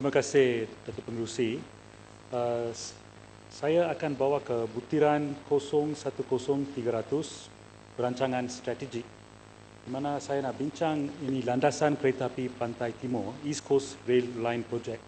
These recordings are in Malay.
Terima kasih Datuk Pengerusi. Uh, saya akan bawa ke butiran 010300 perancangan strategik di mana saya nak bincang ini landasan kereta api Pantai Timur East Coast Rail Line Project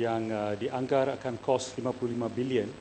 yang uh, dianggar akan kos 55 bilion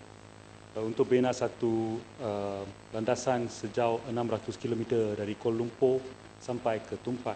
uh, untuk bina satu uh, landasan sejauh 600 km dari Kuala Lumpur sampai ke Tumpat.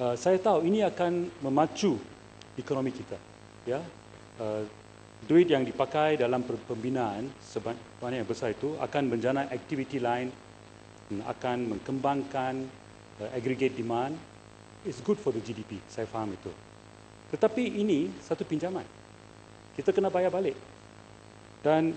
Uh, saya tahu ini akan memacu ekonomi kita. Ya, uh, duit yang dipakai dalam pembinaan sebanyak yang besar itu akan menjana aktiviti lain akan mengembangkan uh, aggregate demand. It's good for the GDP saya faham itu. Tetapi ini satu pinjaman. Kita kena bayar balik. Dan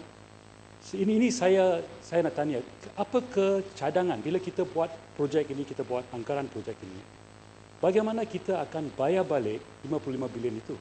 ini ini saya saya nak tanya apa ke cadangan bila kita buat projek ini kita buat anggaran projek ini bagaimana kita akan bayar balik 55 bilion itu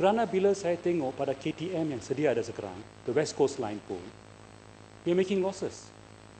kerana bila saya tengok pada KTM yang sedia ada sekarang, the West Coast Line pun, they making losses.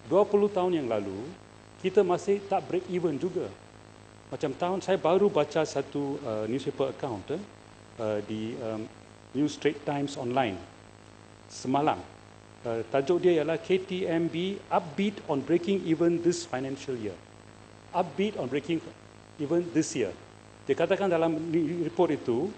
20 tahun yang lalu, kita masih tak break even juga. Macam tahun, saya baru baca satu uh, newspaper account eh, uh, di um, New Straits Times Online semalam. Uh, tajuk dia ialah KTMB upbeat on breaking even this financial year. Upbeat on breaking even this year. Dia katakan dalam report itu,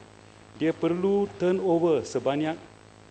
dia perlu turnover sebanyak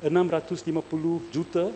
650 juta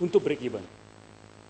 untuk break even.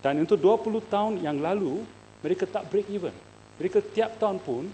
Dan untuk 20 tahun yang lalu, mereka tak break even. Mereka tiap tahun pun,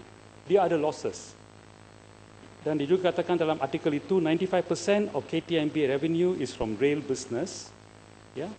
dia ada losses. Dan dia juga katakan dalam artikel itu, 95% of KTMB revenue is from rail business. Ya.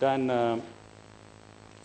Dan uh,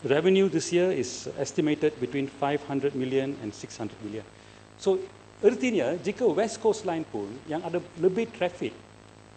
revenue this year is estimated between 500 million and 600 million. So Artinya, jika West Coast Line pun yang ada lebih trafik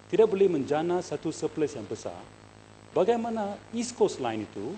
tidak boleh menjana satu surplus yang besar, bagaimana East Coast Line itu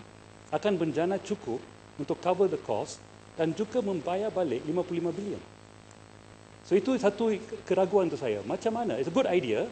akan menjana cukup untuk cover the cost dan juga membayar balik 55 bilion. So itu satu keraguan untuk saya. Macam mana? It's a good idea.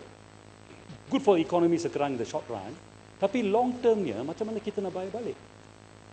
Good for economy sekarang in the short run. Tapi long termnya, macam mana kita nak bayar balik?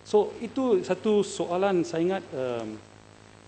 So itu satu soalan saya ingat um,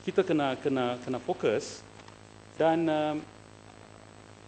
kita kena kena kena fokus dan um,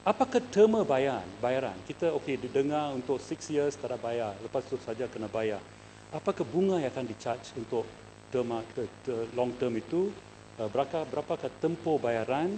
apakah terma bayaran? Bayaran kita okey didengar untuk 6 years tak ada bayar, lepas itu saja kena bayar. Apakah bunga yang akan dicharge untuk terma the, the long term itu? Uh, berapa berapakah tempoh bayaran?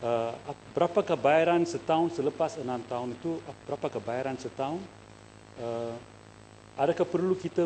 Uh, berapakah bayaran setahun selepas enam tahun itu? Berapakah bayaran setahun? Uh, adakah perlu kita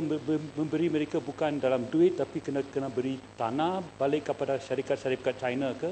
memberi mereka bukan dalam duit tapi kena kena beri tanah balik kepada syarikat-syarikat China ke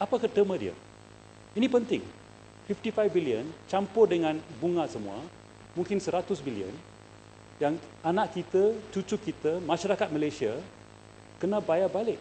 apa ketema dia? Ini penting. 55 bilion campur dengan bunga semua, mungkin 100 bilion yang anak kita, cucu kita, masyarakat Malaysia kena bayar balik.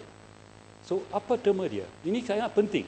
So, apa tema dia? Ini sangat penting.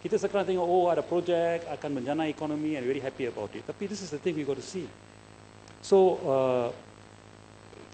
Kita sekarang tengok, oh ada projek akan menjana ekonomi and very happy about it. Tapi this is the thing we got to see. So, uh,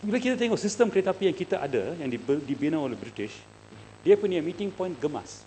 bila kita tengok sistem kereta api yang kita ada, yang dibina oleh British, dia punya meeting point gemas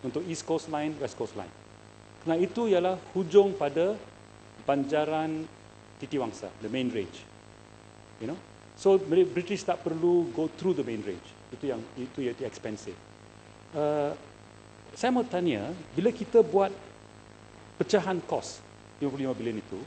untuk East Coast Line, West Coast Line. Kerana itu ialah hujung pada banjaran Titiwangsa, the main range. You know? So British tak perlu go through the main range. Itu yang itu yang expensive. Uh, saya mau tanya, bila kita buat pecahan kos 55 bilion itu,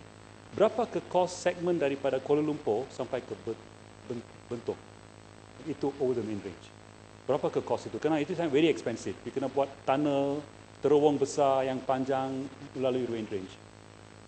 berapa ke kos segmen daripada Kuala Lumpur sampai ke Bentuk? Itu over the main range berapa ke kos itu? Kerana itu sangat very expensive. Kita kena buat tunnel, terowong besar yang panjang melalui ruin range.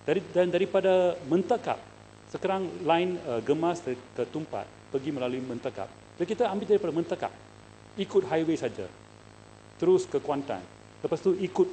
Dari, dan daripada mentekap, sekarang line uh, gemas ke, tumpat, pergi melalui mentekap. Jadi kita ambil daripada mentekap, ikut highway saja, terus ke Kuantan. Lepas tu ikut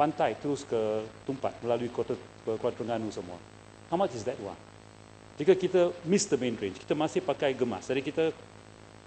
pantai terus ke tumpat melalui kota Kuala Terengganu semua. How much is that one? Jika kita miss the main range, kita masih pakai gemas. Jadi kita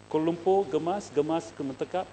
Kuala Lumpur, Gemas, Gemas ke Mentekap,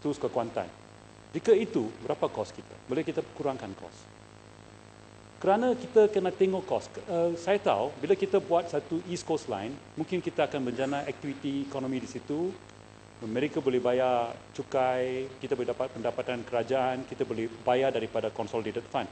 terus ke Kuantan. Jika itu, berapa kos kita? Boleh kita kurangkan kos. Kerana kita kena tengok kos. Uh, saya tahu, bila kita buat satu East Coast Line, mungkin kita akan menjana aktiviti ekonomi di situ. Mereka boleh bayar cukai, kita boleh dapat pendapatan kerajaan, kita boleh bayar daripada Consolidated Fund.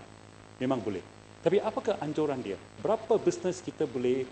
Memang boleh. Tapi apakah anjuran dia? Berapa bisnes kita boleh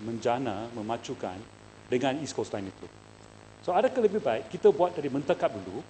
menjana, memacukan dengan East Coast Line itu? So adakah lebih baik kita buat dari mentekap dulu,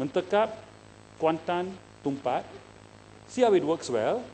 mentekap Kuantan, Tumpat, see how it works well.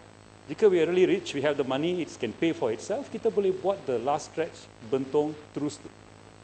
Jika we are really rich, we have the money, it can pay for itself, kita boleh buat the last stretch bentong terus,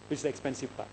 which is the expensive part.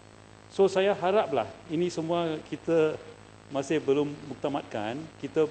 So saya haraplah ini semua kita masih belum muktamadkan, kita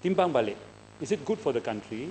timbang balik. Is it good for the country?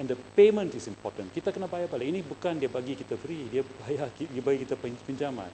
And the payment is important. Kita kena bayar balik. Ini bukan dia bagi kita free, dia bayar dia bagi kita pinjaman.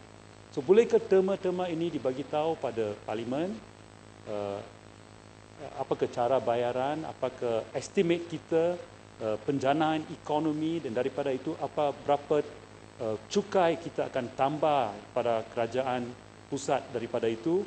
So bolehkah terma-terma ini dibagi tahu pada parlimen? Uh, apakah cara bayaran, apakah estimate kita uh, penjanaan ekonomi dan daripada itu apa berapa uh, cukai kita akan tambah pada kerajaan pusat daripada itu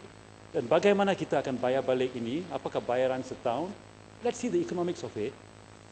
dan bagaimana kita akan bayar balik ini, apakah bayaran setahun? Let's see the economics of it.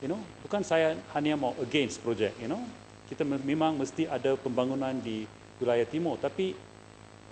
You know, bukan saya hanya mau against project, you know. Kita memang mesti ada pembangunan di wilayah timur, tapi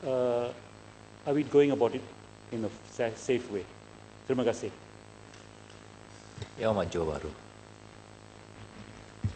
uh, are we going about it in a safe way? Terima kasih. Yang maju baru.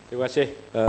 Terima kasih. Uh,